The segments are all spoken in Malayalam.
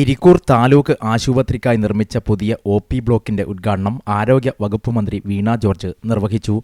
ഇരിക്കൂർ താലൂക്ക് ആശുപത്രിക്കായി നിർമ്മിച്ച പുതിയ ഒ പി ബ്ലോക്കിന്റെ ഉദ്ഘാടനം ആരോഗ്യ വകുപ്പ് മന്ത്രി വീണ ജോർജ് നിർവഹിച്ചു.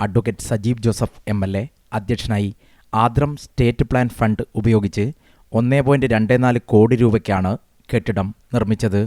Advocate Sajeev Joseph M L A അധ്യക്ഷനായി ആദ്രം സ്റ്റേറ്റ് പ്ലാൻ ഫണ്ട് ഉപയോഗിച്ച് ഒന്നേ പോയിന്റ് രണ്ട് നാല് കോടി രൂപയ്ക്കാണ് കെട്ടിടം നിർമ്മിച്ചത്.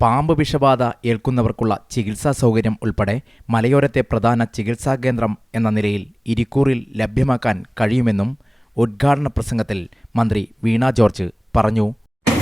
പാമ്പ് വിഷബാധ ഏൽക്കുന്നവർക്കുള്ള ചികിത്സാ സൗകര്യം ഉൾപ്പെടെ മലയോരത്തെ പ്രധാന ചികിത്സാ കേന്ദ്രം എന്ന നിലയിൽ ഇരിക്കൂറിൽ ലഭ്യമാക്കാൻ കഴിയുമെന്നും ഉദ്ഘാടന പ്രസംഗത്തിൽ മന്ത്രി വീണ ജോർജ് പറഞ്ഞു.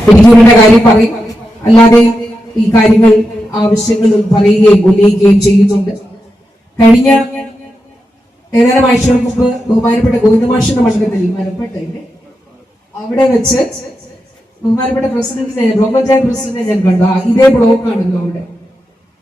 ഇരിക്കൂറിന്റെ കാര്യം പറയും. അല്ലാതെ ഈ കാര്യങ്ങൾ ആവശ്യങ്ങൾ പറയുകയും ഉന്നയിക്കുകയും ചെയ്യുന്നുണ്ട്. കഴിഞ്ഞ ഏതാനും ആഴ്ചകൾക്ക് മുമ്പ് ബഹുമാനപ്പെട്ട ഗോവിന്ദമാഷിന്റെ മണ്ഡലത്തിൽ മലപ്പെട്ടല്ലേ അവിടെ വെച്ച് ബഹുമാനപ്പെട്ട പ്രസിഡന്റിനെ പഞ്ചായത്ത് പ്രസിഡന്റിനെ ഞാൻ കണ്ടു. ഇതേ ബ്ലോക്ക് ആണല്ലോ അവിടെ.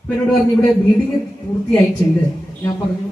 അപ്പൊ എന്നോട് പറഞ്ഞു ഇവിടെ ബിൽഡിംഗ് പൂർത്തിയായിട്ടുണ്ട്. ഞാൻ പറഞ്ഞു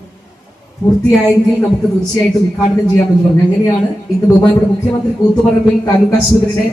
പൂർത്തിയായെങ്കിൽ നമുക്ക് തീർച്ചയായിട്ടും ഉദ്ഘാടനം ചെയ്യാമെന്ന് പറഞ്ഞു. അങ്ങനെയാണ് ഇന്ന് ബഹുമാനപ്പെട്ട മുഖ്യമന്ത്രി കൂത്തുപറമ്പിൽ താലൂക്ക് ആശുപത്രിയുടെ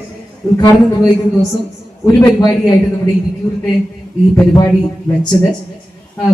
ഉദ്ഘാടനം നിർവഹിക്കുന്ന ദിവസം ഒരു പരിപാടിയായിട്ട് നമ്മുടെ ഇരിക്കൂരിന്റെ ഈ പരിപാടി വെച്ചത്.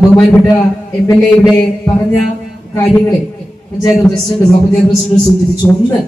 ബഹുമാനപ്പെട്ട എം എൽ എ ഇവിടെ പറഞ്ഞ കാര്യങ്ങളെ panchayat president block panchayat president സൂചിപ്പിച്ചു. ഒന്ന്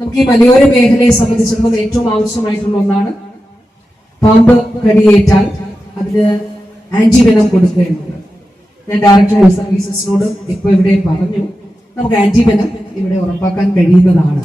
നമുക്ക് ഈ മലയോര മേഖലയെ സംബന്ധിച്ചിടത്തോളം ഏറ്റവും ആവശ്യമായിട്ടുള്ള ഒന്നാണ് പാമ്പ് കടിയേറ്റാൽ അതിന് ആന്റിവെനം കൊടുക്കേണ്ടത് ഞാൻ ഡയറക്ടർ ഹെൽത്ത് സർവീസസിനോട് ഇപ്പൊ ഇവിടെ പറഞ്ഞു. നമുക്ക് ആന്റിവെനം ഇവിടെ ഉറപ്പാക്കാൻ കഴിയുന്നതാണ്.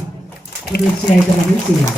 തീർച്ചയായിട്ടും നമ്മൾ ചെയ്യാം.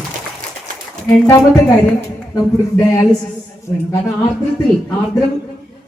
രണ്ടാമത്തെ കാര്യം നമുക്കൊരു ഡയാലിസിസ് വേണം. കാരണം ആർദ്രത്തിൽ ആർദ്രം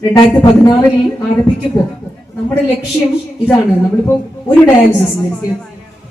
രണ്ടായിരത്തി പതിനാറിൽ ആരംഭിക്കുമ്പോൾ നമ്മുടെ ലക്ഷ്യം ഇതാണ്. നമ്മളിപ്പോ ഒരു ഡയാലിസിസ് എനിക്ക്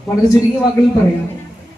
വളരെ ചുരുങ്ങിയ വാക്കുകളിൽ പറയാം.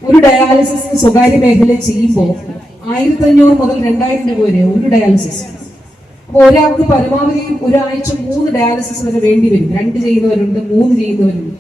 ഒരു ഡയാലിസിസ് സ്വകാര്യ മേഖല ചെയ്യുമ്പോൾ ആയിരത്തി അഞ്ഞൂറ് മുതൽ രണ്ടായിരം രൂപ വരെ ഒരു ഡയാലിസിസ് അപ്പൊ ഒരാൾക്ക് പരമാവധി ഒരാഴ്ച മൂന്ന് ഡയാലിസിസ് വരെ വേണ്ടി വരും. രണ്ട് ചെയ്യുന്നവരുണ്ട് മൂന്ന് ചെയ്യുന്നവരുണ്ട്.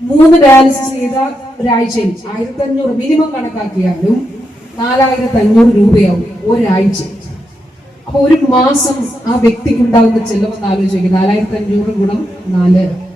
മൂന്ന് ഡയാലിസിസ് ചെയ്ത ഒരാഴ്ചയിൽ ആയിരത്തി അഞ്ഞൂറ് മിനിമം കണക്കാക്കിയാലും നാലായിരത്തി അഞ്ഞൂറ് രൂപയാവും ഒരാഴ്ച. അപ്പൊ ഒരു മാസം ആ വ്യക്തിക്ക് ഉണ്ടാകുന്ന ചെലവെന്ന് ആലോചിക്കുക നാലായിരത്തി അഞ്ഞൂറ് ഗുണം നാല്.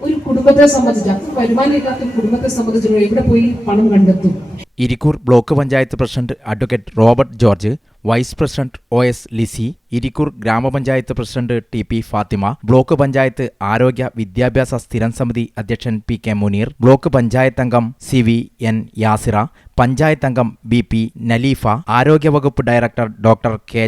ഒരു കുടുംബത്തെ സംബന്ധിച്ച് വരുമാനമില്ലാത്ത കുടുംബത്തെ സംബന്ധിച്ചിടത്തോളം എവിടെ പോയി പണം കണ്ടെത്തും? Irikkur block panchayat president advocate Robert George vice president O S Lissy Irikkur ഗ്രാമപഞ്ചായത്ത് president T P Fathima block panchayat ആരോഗ്യ വിദ്യാഭ്യാസ സ്ഥിരം സമിതി അധ്യക്ഷൻ P K Muneer block panchayat അംഗം C V N Yasira panchayat അംഗം ബി പി നലീഫ ആരോഗ്യവകുപ്പ് director doctor K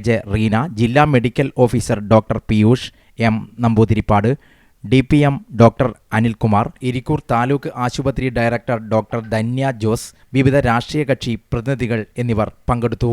J Reena ജില്ലാ medical officer doctor Piyush M Namboothiripad D P M doctor Anilkumar Irikkur taluk ആശുപത്രി ഡയറക്ടർ ഡോക്ടർ ധന്യ ജോസ് വിവിധ രാഷ്ട്രീയ കക്ഷി പ്രതിനിധികൾ എന്നിവർ പങ്കെടുത്തു.